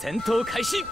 戦闘開始。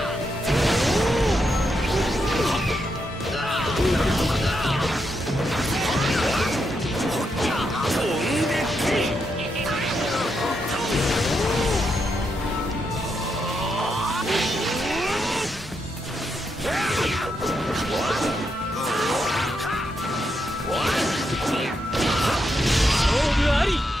あり